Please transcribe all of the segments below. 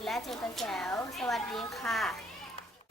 สินและเจกระแจวสวัสดีค่ะ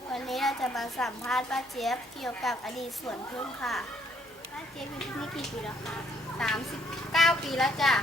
วันนี้เราจะมาสัมภาษณ์ป้าเจี๊ยบเกี่ยวกับอดีตสวนพึ่งค่ะ ป้าเจี๊ยบอยู่ที่นี่กี่ปีแล้วคะ39ปีแล้วจ้ะ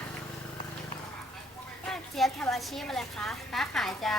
ป้าเจี๊ยบทำอาชีพอะไรคะ ค้าขายจ้ะ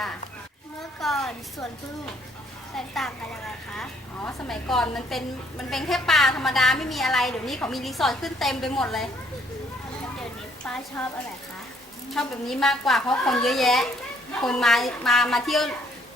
เมื่อก่อนสวนพึ่งแตกต่างกันยังไงคะ อ๋อ สมัยก่อนมันเป็นมันเป็นแค่ป่าธรรมดาไม่มีอะไร เดี๋ยวนี้เขามีรีสอร์ทขึ้นเต็มไปหมดเลยแล้วเดี๋ยวนี้ป้าชอบอะไรคะ ชอบแบบนี้มากกว่าเพราะคนเยอะแยะ คนมามามาเที่ยว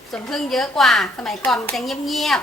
สวนพึ่งเยอะกว่า สมัยก่อนมันจะเงียบ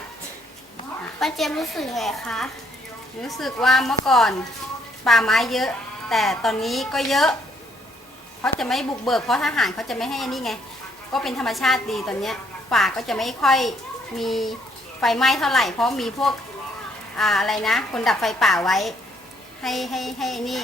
ป้าเจี๊ยบรู้สึกไงคะๆรู้สึกว่าเมื่อก่อนป่าไม้เยอะ แต่ตอนนี้ก็เยอะเขาจะไม่บุกเบิกเพราะทหารเขาจะไม่ให้นี่ไง ก็เป็นธรรมชาติดีตอนเนี้ยป่าก็จะไม่ค่อยมีไฟไหม้เท่าไหร่ เพราะมีพวกอ่าอะไรนะ คนดับไฟป่าไว้ ให้ให้ให้นี่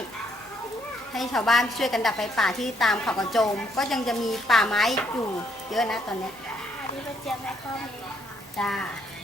ให้ชาวบ้านช่วยกันดับไฟป่าที่ตามเขากระโจม ก็ยังจะมีป่าไม้อยู่เยอะนะตอนเนี้ย อันนี้ป้าเจี๊ยบให้ข้อมูลค่ะ จ้าข